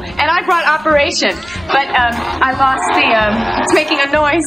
Oh, and I brought Operation, but um, I lost the. Um, it's making a noise.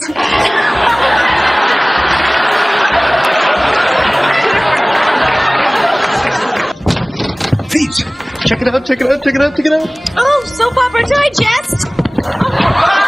Check it out, check it out, check it out, check it out. Oh, soap opera digest. Hello.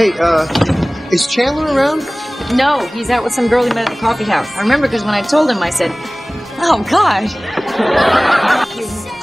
Hey, uh, is Chandler around? No, he's out with some girl he met at the coffee house. I remember because when I told him, I said, "Oh God."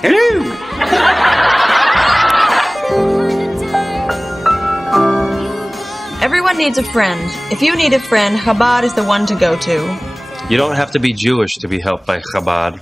Hello. Everyone needs a friend. If you need a friend, Chabad is the one to go to. You don't have to be Jewish to be helped by Chabad.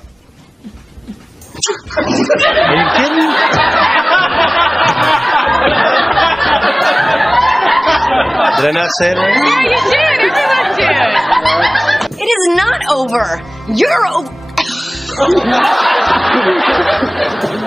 Are you kidding? Did I not say it right? Yeah, you did. Everyone did. It is not over. You're over.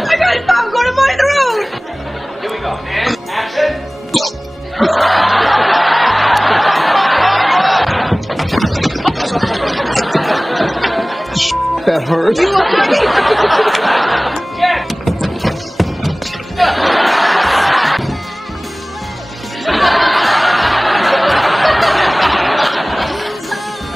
I gotta stop going to my throat. Here we go, man. Action. that hurt.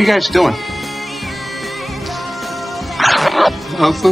Are you guys doing?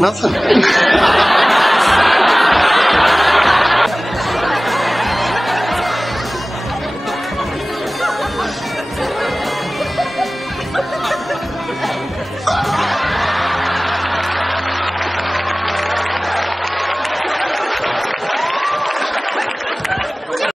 Nothing.